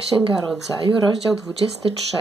Księga Rodzaju, rozdział 23.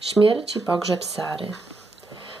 Śmierć i pogrzeb Sary.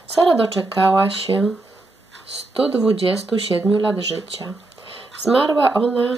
Sara doczekała się 127 lat życia. Zmarła ona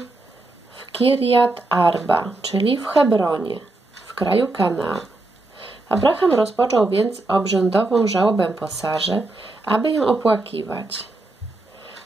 w Kirjat Arba, czyli w Hebronie, w kraju Kanaan. Abraham rozpoczął więc obrzędową żałobę po Sarze, aby ją opłakiwać.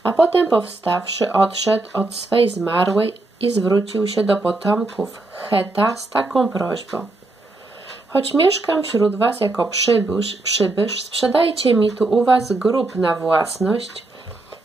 A potem powstawszy odszedł od swej zmarłej i zwrócił się do potomków Heta z taką prośbą. Choć mieszkam wśród was jako przybysz, przybysz, sprzedajcie mi tu u was grób na własność,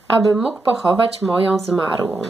aby mógł pochować moją zmarłą.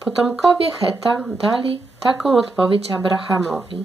Potomkowie Heta dali taką odpowiedź Abrahamowi.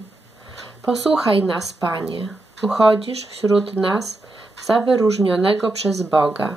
Posłuchaj nas, panie, uchodzisz wśród nas za wyróżnionego przez Boga.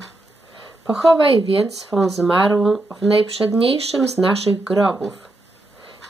Pochowaj więc swą zmarłą w najprzedniejszym z naszych grobów.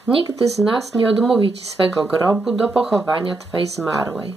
Nigdy z nas nie odmówi ci swego grobu do pochowania twej zmarłej.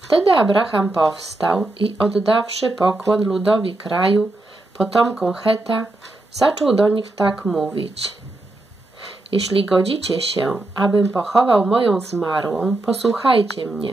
Wtedy Abraham powstał i oddawszy pokłon ludowi kraju, potomkom Heta, zaczął do nich tak mówić. Jeśli godzicie się, abym pochował moją zmarłą, posłuchajcie mnie.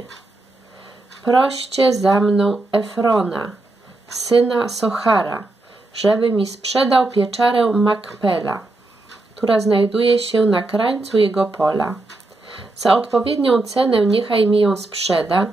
Proście za mną Efrona, syna Sochara, żeby mi sprzedał pieczarę Makpela, która znajduje się na krańcu jego pola. Za odpowiednią cenę niechaj mi ją sprzeda,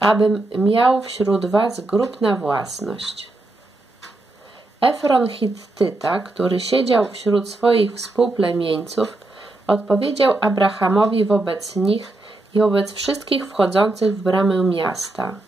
abym miał wśród was grób na własność. Efron Hittyta, który siedział wśród swoich współplemieńców, odpowiedział Abrahamowi wobec nich i wobec wszystkich wchodzących w bramę miasta –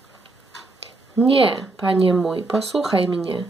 nie, panie mój, posłuchaj mnie.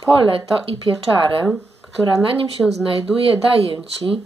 Pole to i pieczarę, która na nim się znajduje, daję ci,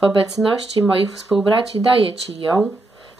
w obecności moich współbraci daję ci ją,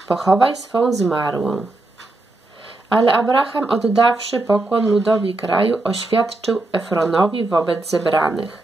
pochowaj swą zmarłą. Ale Abraham, oddawszy pokłon ludowi kraju, oświadczył Efronowi wobec zebranych.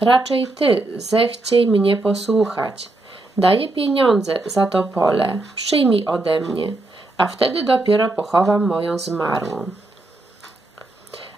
Raczej ty zechciej mnie posłuchać. Daję pieniądze za to pole, przyjmij ode mnie – a wtedy dopiero pochowam moją zmarłą.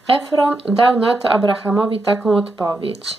Efron dał na to Abrahamowi taką odpowiedź.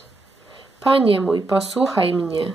Panie mój, posłuchaj mnie.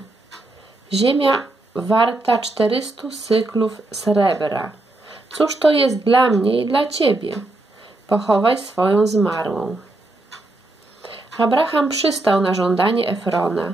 Ziemia warta czterystu cyklów srebra. Cóż to jest dla mnie i dla ciebie? Pochowaj swoją zmarłą. Abraham przystał na żądanie Efrona.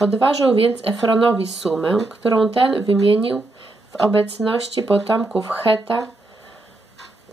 Odważył więc Efronowi sumę, którą ten wymienił w obecności potomków Heta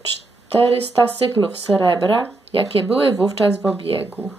400 cyklów srebra, jakie były wówczas w obiegu.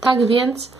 Tak więc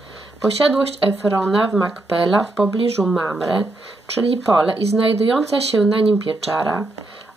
posiadłość Efrona w Makpela w pobliżu Mamre, czyli pole i znajdująca się na nim pieczara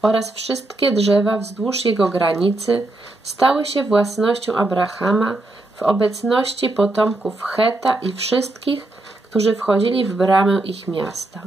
oraz wszystkie drzewa wzdłuż jego granicy stały się własnością Abrahama w obecności potomków Heta i wszystkich, którzy wchodzili w bramę ich miasta.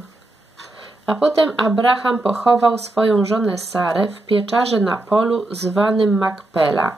A potem Abraham pochował swoją żonę Sarę w pieczarze na polu zwanym Makpela,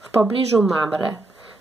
w pobliżu Mamre,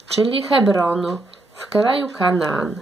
czyli Hebronu, w kraju Kanaan.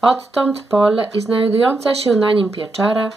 Odtąd pole i znajdująca się na nim pieczara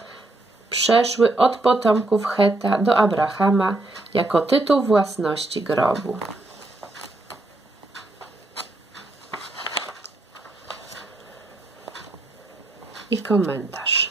przeszły od potomków Heta do Abrahama jako tytuł własności grobu. I komentarz.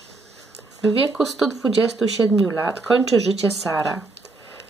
W wieku 127 lat kończy życie Sara.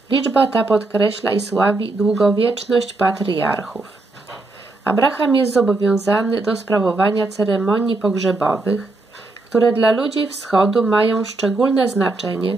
Liczba ta podkreśla i sławi długowieczność patriarchów. Abraham jest zobowiązany do sprawowania ceremonii pogrzebowych, które dla ludzi wschodu mają szczególne znaczenie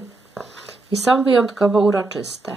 i są wyjątkowo uroczyste.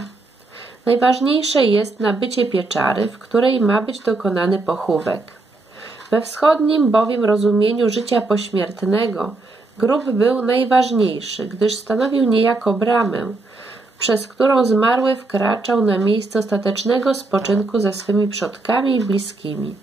Najważniejsze jest nabycie pieczary, w której ma być dokonany pochówek. We wschodnim bowiem rozumieniu życia pośmiertnego grób był najważniejszy, gdyż stanowił niejako bramę, przez którą zmarły wkraczał na miejsce ostatecznego spoczynku ze swymi przodkami i bliskimi.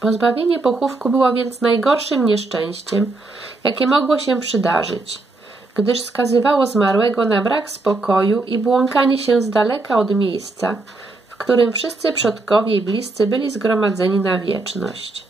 Pozbawienie pochówku było więc najgorszym nieszczęściem, jakie mogło się przydarzyć, gdyż skazywało zmarłego na brak spokoju i błąkanie się z daleka od miejsca, w którym wszyscy przodkowie i bliscy byli zgromadzeni na wieczność.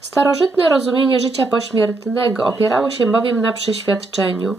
Starożytne rozumienie życia pośmiertnego opierało się bowiem na przeświadczeniu,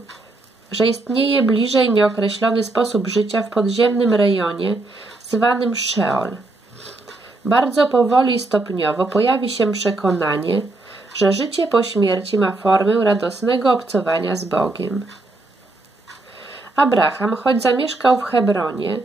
że istnieje bliżej nieokreślony sposób życia w podziemnym rejonie zwanym Szeol. Bardzo powoli i stopniowo pojawi się przekonanie, że życie po śmierci ma formę radosnego obcowania z Bogiem. Abraham, choć zamieszkał w Hebronie,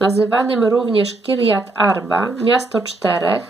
nazywanym również Kirjat Arba, miasto czterech,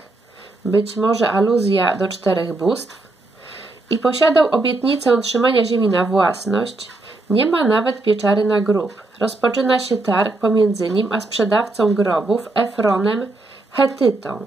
być może aluzja do czterech bóstw, i posiadał obietnicę trzymania ziemi na własność, nie ma nawet pieczary na grób. Rozpoczyna się targ pomiędzy nim a sprzedawcą grobów Efronem Hetytą,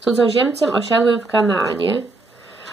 cudzoziemcem osiadłym w Kanaanie,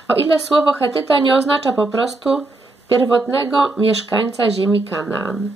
o ile słowo Hetyta nie oznacza po prostu pierwotnego mieszkańca ziemi Kanaan.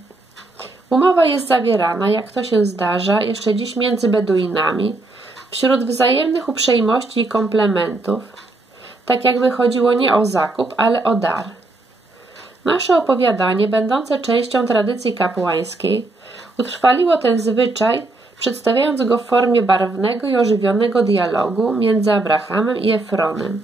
Umowa jest zawierana, jak to się zdarza, jeszcze dziś między Beduinami, wśród wzajemnych uprzejmości i komplementów, tak jakby chodziło nie o zakup, ale o dar. Nasze opowiadanie, będące częścią tradycji kapłańskiej, utrwaliło ten zwyczaj, przedstawiając go w formie barwnego i ożywionego dialogu między Abrahamem i Efronem.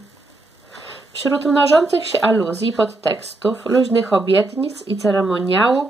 Wśród mnożących się aluzji, podtekstów, luźnych obietnic i ceremoniału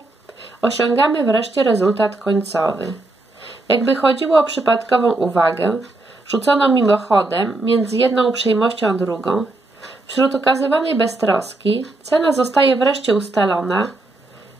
osiągamy wreszcie rezultat końcowy. Jakby chodziło o przypadkową uwagę, rzuconą mimochodem między jedną uprzejmością a drugą, wśród okazywanej beztroski cena zostaje wreszcie ustalona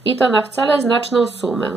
i to na wcale znaczną sumę.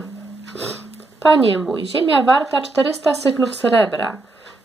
Panie mój, ziemia warta 400 cyklów srebra.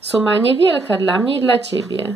Suma niewielka dla mnie i dla ciebie.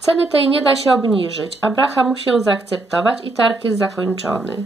Ceny tej nie da się obniżyć. Abraham musi ją zaakceptować i targ jest zakończony.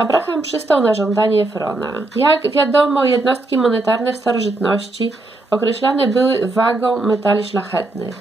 Abraham przystał na żądanie Efrona. Jak wiadomo, jednostki monetarne w starożytności określane były wagą metali szlachetnych.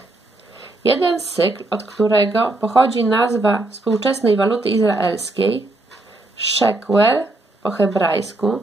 Jeden cykl, od którego pochodzi nazwa współczesnej waluty izraelskiej, shekel po hebrajsku,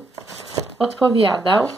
odpowiadał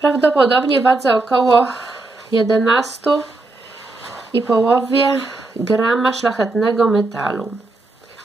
prawdopodobnie wadze około 11 i połowie grama szlachetnego metalu.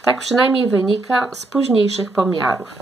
Tak przynajmniej wynika z późniejszych pomiarów.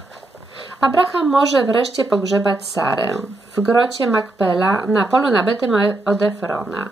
Abraham może wreszcie pogrzebać Sarę w grocie Makpela na polu nabytym od Efrona.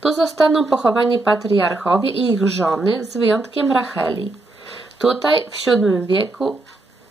Tu zostaną pochowani patriarchowie i ich żony z wyjątkiem Racheli. Tutaj w VII wieku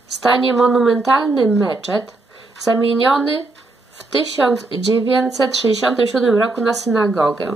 stanie monumentalny meczet zamieniony w 1967 roku na synagogę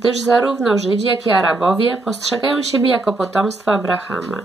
gdyż zarówno Żydzi, jak i Arabowie postrzegają siebie jako potomstwo Abrahama.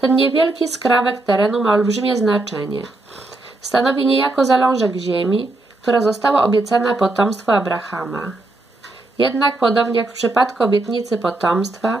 Ten niewielki skrawek terenu ma olbrzymie znaczenie. Stanowi niejako zalążek ziemi, która została obiecana potomstwu Abrahama. Jednak, podobnie jak w przypadku obietnicy potomstwa,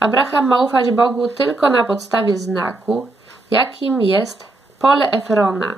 Abraham ma ufać Bogu tylko na podstawie znaku, jakim jest pole Efrona,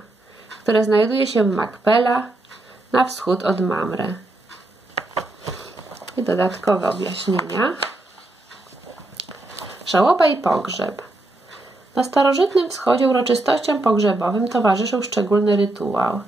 które znajduje się w Makpela na wschód od Mamre i dodatkowe objaśnienia. Żałoba i pogrzeb. Na starożytnym wschodzie uroczystościom pogrzebowym towarzyszył szczególny rytuał.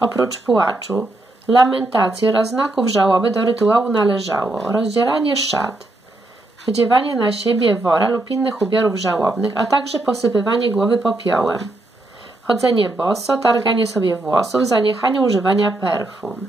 Oprócz płaczu, lamentacji oraz znaków żałoby do rytuału należało rozdzieranie szat, wydziewanie na siebie wora lub innych ubiorów żałobnych, a także posypywanie głowy popiołem, chodzenie boso, targanie sobie włosów, zaniechanie używania perfum.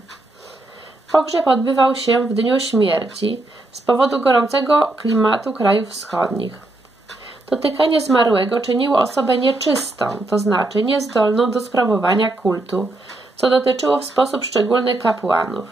Pogrzeb odbywał się w dniu śmierci z powodu gorącego klimatu krajów wschodnich. Dotykanie zmarłego czyniło osobę nieczystą, to znaczy niezdolną do sprawowania kultu, co dotyczyło w sposób szczególny kapłanów.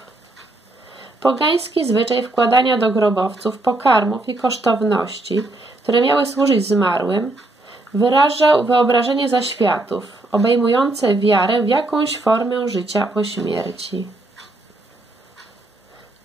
Pogański zwyczaj wkładania do grobowców pokarmów i kosztowności, które miały służyć zmarłym, wyrażał wyobrażenie zaświatów, obejmujące wiarę w jakąś formę życia po śmierci.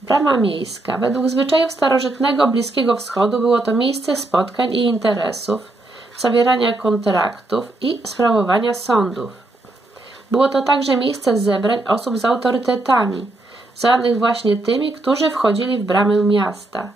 Brama miejska. Według zwyczajów starożytnego Bliskiego Wschodu było to miejsce spotkań i interesów, zawierania kontraktów i sprawowania sądów. Było to także miejsce zebrań osób z autorytetami, zwanych właśnie tymi, którzy wchodzili w bramę miasta.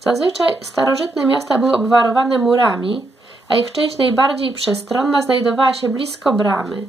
Zazwyczaj starożytne miasta były obwarowane murami, a ich część najbardziej przestronna znajdowała się blisko bramy,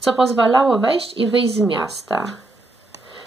co pozwalało wejść i wyjść z miasta.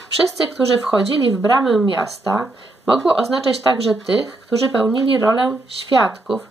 Wszyscy, którzy wchodzili w bramę miasta, mogło oznaczać także tych, którzy pełnili rolę świadków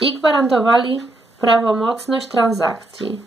i gwarantowali prawomocność transakcji.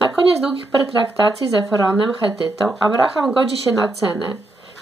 Na koniec długich pertraktacji z Efronem Hetytą Abraham godzi się na cenę,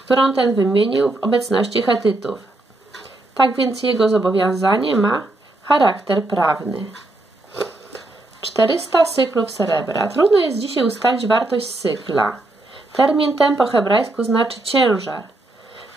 którą ten wymienił w obecności Hetytów. Tak więc jego zobowiązanie ma charakter prawny. 400 syklów srebra. Trudno jest dzisiaj ustalić wartość sykla. Termin ten po hebrajsku znaczy ciężar.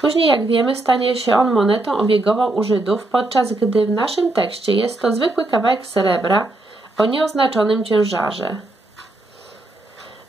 Później, jak wiemy, stanie się on monetą obiegową u Żydów, podczas gdy w naszym tekście jest to zwykły kawałek srebra o nieoznaczonym ciężarze.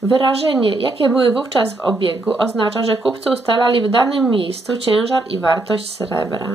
Wyrażenie, jakie były wówczas w obiegu, oznacza, że kupcy ustalali w danym miejscu ciężar i wartość srebra.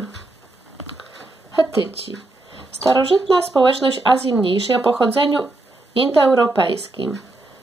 Hetyci. Starożytna społeczność Azji Mniejszej o pochodzeniu indoeuropejskim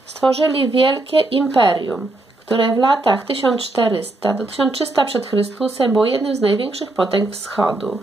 stworzyli wielkie imperium, które w latach 1400 do 1300 przed Chrystusem było jednym z największych potęg wschodu.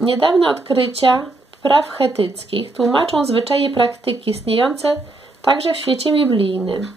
Niedawne odkrycia praw chetyckich tłumaczą zwyczaje praktyki istniejące także w świecie biblijnym.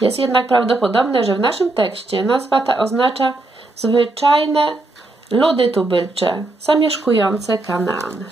Jest jednak prawdopodobne, że w naszym tekście nazwa ta oznacza zwyczajne ludy tubylcze zamieszkujące Kanaan.